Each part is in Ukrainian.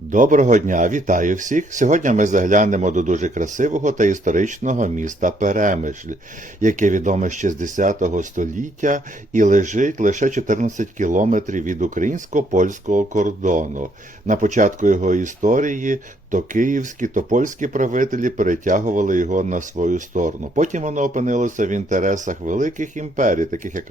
Доброго дня, вітаю всіх! Сьогодні ми заглянемо до дуже красивого та історичного міста Перемишль, яке відоме ще з 10 століття і лежить лише 14 кілометрів від українсько-польського кордону. На початку його історії то київські, то польські правителі перетягували його на свою сторону. Потім воно опинилося в інтересах великих імперій, таких як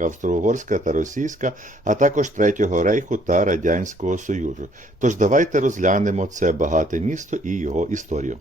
Австро-Угорська та Російська, а також Третього рейху та Радянського Союзу. Тож давайте розглянемо це багате місто і його історію.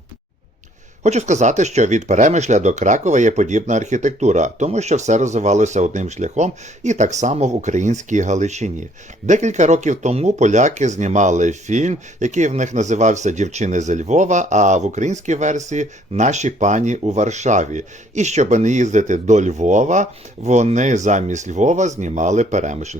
Хочу сказати, що від Перемишля до Кракова є подібна архітектура, тому що все розвивалося одним шляхом і так само в українській Галичині. Декілька років тому поляки знімали фільм, який в них називався Дівчини з Львова, а в українській версії Наші пані у Варшаві. І щоб не їздити до Львова, вони замість Львова знімали Перемишль.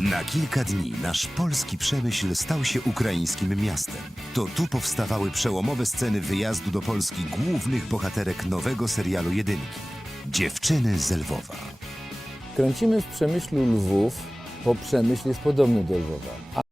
Na kilka dni nasz polski przemyśl stał się ukraińskim miastem. To tu powstawały przełomowe sceny wyjazdu do Polski głównych bohaterek nowego serialu Jedynki. Dziewczyny z Lwowa. Kręcimy w Przemyślu Lwów, bo Przemyśl jest podobny do Lwowa.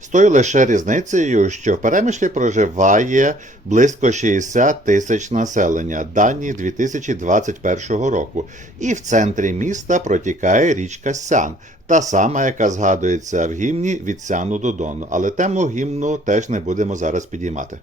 З тою лише різницею, що в Перемишлі проживає близько 60 тисяч населення, дані 2021 року. І в центрі міста протікає річка Сян, та сама, яка згадується в гімні від Сяну до Дону. Але тему гімну теж не будемо зараз підіймати.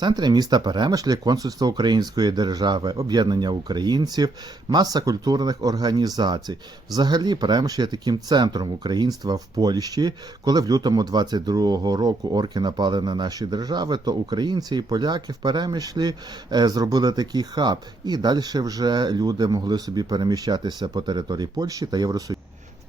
В центрі міста Перемишлі консульство Української держави, об'єднання українців, маса культурних організацій. Взагалі, Перемишль є таким центром українства в Польщі. Коли в лютому 22-го року орки напали на наші держави, то українці і поляки в Перемишлі е, зробили такий хаб, і далі вже люди могли собі переміщатися по території Польщі та Євросоюзу.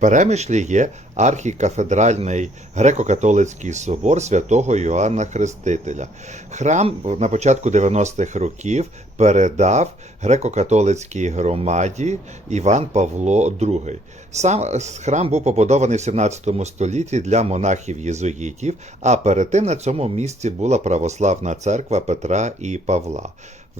Перемишлі є архікафедральний греко-католицький собор святого Йоанна Хрестителя. Храм на початку 90-х років передав греко-католицькій громаді Іван Павло II. Сам храм був побудований в 17 столітті для монахів-єзуїтів, а перед тим на цьому місці була православна церква Петра і Павла. В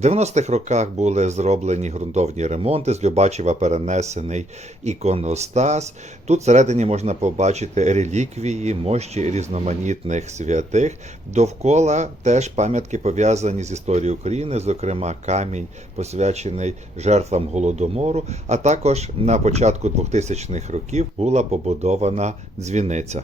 90-х роках були зроблені ґрунтовні ремонти, з Любачева перенесений іконостас. Тут всередині можна побачити реліквії, мощі різноманітних святих. Довкола теж пам'ятки пов'язані з історією України, зокрема камінь, посвячений жертвам голодомору. А також на початку 2000-х років була побудована дзвіниця.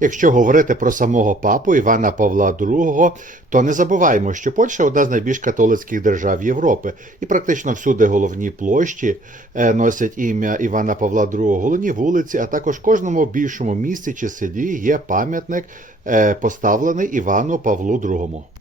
Якщо говорити про самого папу Івана Павла II, то не забуваємо, що Польща одна з найбільш католицьких держав Європи, і практично всюди головні площі е, носять ім'я Івана Павла II, головні вулиці, а також кожному більшому місті чи селі є пам'ятник, е, поставлений Івану Павлу II.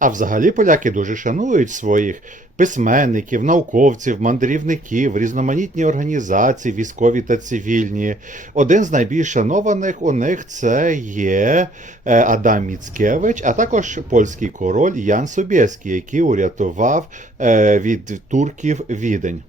А взагалі поляки дуже шанують своїх письменників, науковців, мандрівників, різноманітні організації, військові та цивільні. Один з найбільш шанованих у них це є е, Адам Міцкевич, а також польський король Ян Собєський, який урятував е, від турків відень.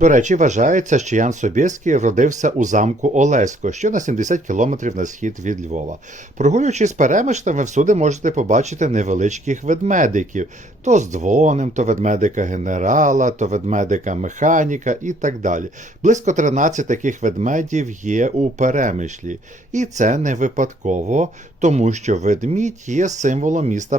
До речі, вважається, що Ян Собєський родився у замку Олесько, що на 70 кілометрів на схід від Львова. Прогулюючись перемишлем, ви всюди можете побачити невеличких ведмедиків: то з дзвонем, то ведмедика генерала, то ведмедика механіка і так далі. Близько 13 таких ведмедів є у перемишлі. І це не випадково, тому що ведмідь є символом міста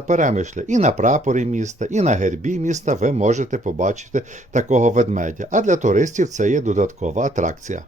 Перемишля. І на прапорі міста, і на гербі міста ви можете побачити такого ведмедя. А для туристів це є додаткова атракція.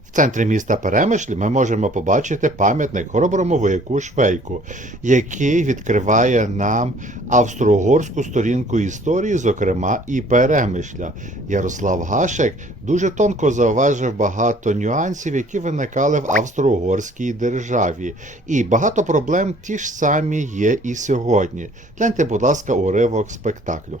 В центрі міста Перемишль ми можемо побачити пам'ятник хороброму вояку Швейку, який відкриває нам австро-угорську сторінку історії, зокрема і Перемишля. Ярослав Гашек дуже тонко зауважив багато нюансів, які виникали в австро-угорській державі. І багато проблем ті ж самі є і сьогодні. Гляньте, будь ласка, уривок спектаклю.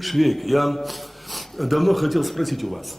Швейк, я давно хотел спросить у вас,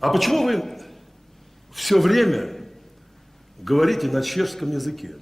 а почему вы все время говорите на чешском языке?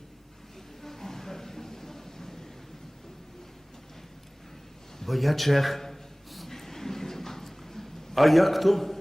Бо я чех. А я кто?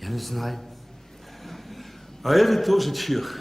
Я не знаю. А я ведь тоже чех.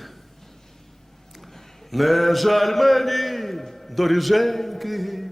Не жаль мені, доріженьки,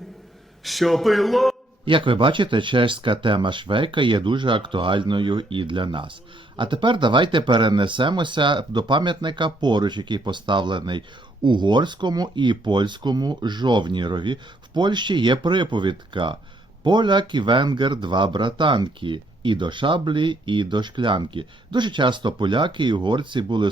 що пило. Як ви бачите, чеська тема швейка є дуже актуальною і для нас. А тепер давайте перенесемося до пам'ятника поруч, який поставлений угорському і польському жовнірові. В Польщі є приповідка Поляк і венгер два братанки. І до шаблі, і до шклянки. Дуже часто поляки і угорці були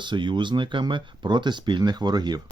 союзниками проти спільних ворогів.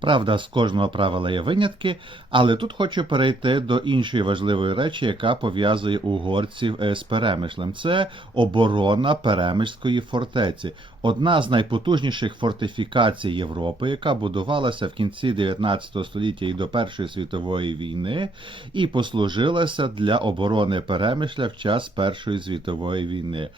Правда, з кожного правила є винятки, але тут хочу перейти до іншої важливої речі, яка пов'язує угорців е, з Перемишлем. Це оборона Перемишльської фортеці, одна з найпотужніших фортифікацій Європи, яка будувалася в кінці 19 століття і до Першої світової війни, і послужилася для оборони Перемишля в час Першої світової війни.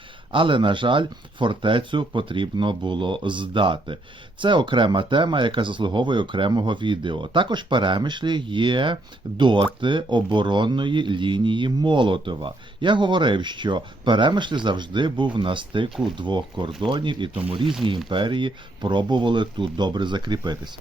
Але, на жаль, фортецю потрібно було здати. Це окрема тема, яка заслуговує окремого відео. Також Перемишлі є доти оборонної лінії Молотова. Я говорив, що Перемишль завжди був на стику двох кордонів, і тому різні імперії пробували тут добре закріпитися.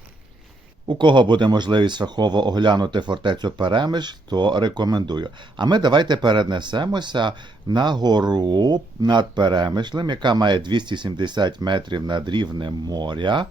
У кого буде можливість фахово оглянути фортецю Перемиш, то рекомендую. А ми давайте перенесемося на гору над Перемишлем, яка має 270 метрів над рівнем моря,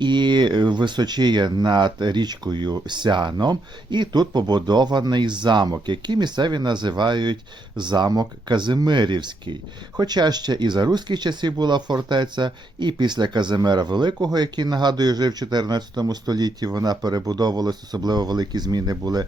і височіє над річкою Сяном. І тут побудований замок, який місцеві називають замок Казимирівський. Хоча ще і за руських часів була фортеця, і після Казимира Великого, який нагадую, жив в 14 столітті, вона перебудовувалась, особливо великі зміни були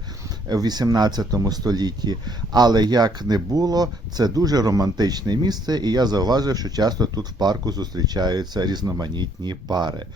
в 18 столітті. Але як не було, це дуже романтичне місце, і я зауважив, що часто тут в парку зустрічаються різноманітні пари.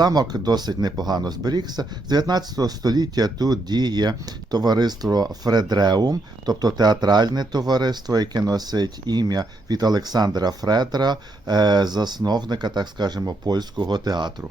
Замок досить непогано зберігся. З 19 століття тут діє товариство Фредреум, тобто театральне товариство, яке носить ім'я від Олександра Фредера, е, засновника, так скажемо, польського театру.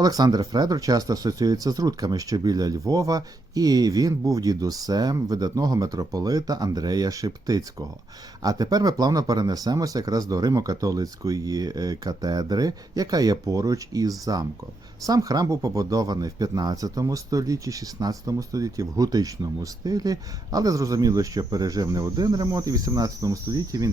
Олександр Фредор часто асоціюється з рудками, що біля Львова, і він був дідусем видатного митрополита Андрея Шептицького. А тепер ми плавно перенесемося якраз до Римо-католицької е, катедри, яка є поруч із замком. Сам храм був побудований в 15 столітті, 16 столітті в готичному стилі, але зрозуміло, що пережив не один ремонт, і в 18 столітті він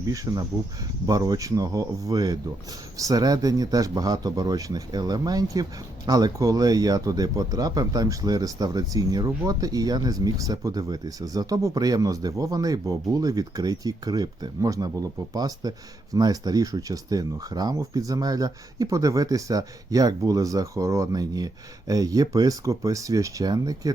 більше набув барочного виду. Всередині теж багато барочних елементів, але коли я туди потрапив, там йшли реставраційні роботи, і я не зміг все подивитися. Зато був приємно здивований, бо були відкриті крипти. Можна було попасти в найстарішу частину храму в підземелля і подивитися, як були захоронені е, єпископи, священники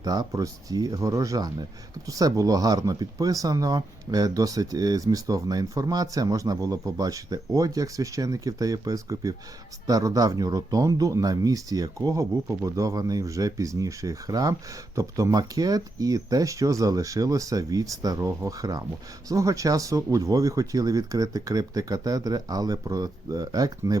та прості горожани. Тобто все було гарно підписано, е, досить е, змістовна інформація. Можна було побачити одяг священників та єпископів, стародавню ротонду, на місці якого був побудований вже пізніший храм, тобто макет і те, що залишилося від старого храму. Свого часу у Львові хотіли відкрити крипти катедри, але проект не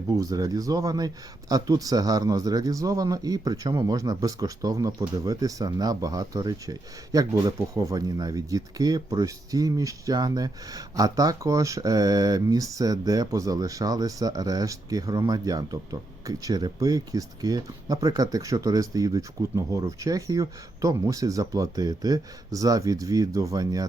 був зреалізований. А тут все гарно зреалізовано, і причому можна безкоштовно подивитися на багато речей. Як були поховані навіть дітки, прості міщани, а також е, місце, де позалишалися рештки громадян, тобто черепи, кістки. Наприклад, якщо туристи їдуть в Кутну гору в Чехію, то мусять заплатити за відвідування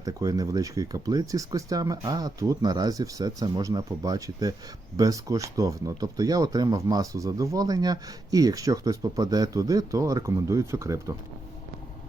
такої невеличкої каплиці з костями. А тут наразі все це можна побачити безкоштовно. Тобто я отримав масу задоволення, і якщо хтось попаде туди, то рекомендую цю крипту.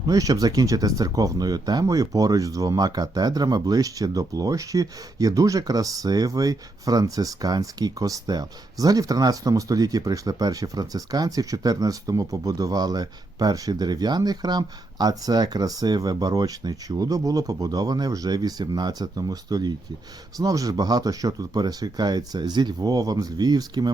Ну і щоб закінчити з церковною темою, поруч з двома катедрами, ближче до площі, є дуже красивий францисканський костел. Взагалі в 13 столітті прийшли перші францисканці, в 14-му побудували перший дерев'яний храм, а це красиве барочне чудо було побудоване вже в 18 столітті. Знову ж багато що тут пересікається зі Львовом, з львівськими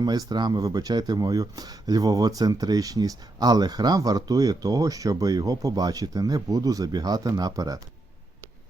майстрами, вибачайте мою львовоцентричність, але храм вартує того, щоб його побачити. Не буду забігати наперед.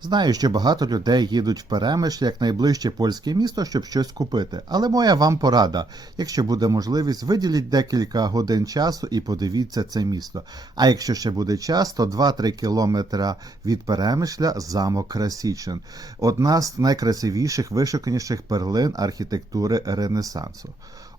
Знаю, що багато людей їдуть в Перемиш як найближче польське місто, щоб щось купити. Але моя вам порада, якщо буде можливість, виділіть декілька годин часу і подивіться це місто. А якщо ще буде час, то 2-3 кілометра від Перемишля замок Красічен. Одна з найкрасивіших, вишуканіших перлин архітектури Ренесансу.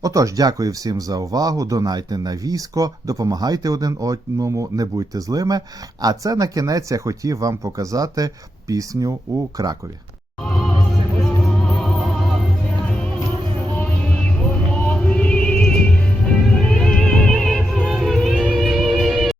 Отож, дякую всім за увагу. Донайте на військо, допомагайте один одному, не будьте злими. А це на кінець я хотів вам показати пісню у Кракові?